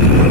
Thank you.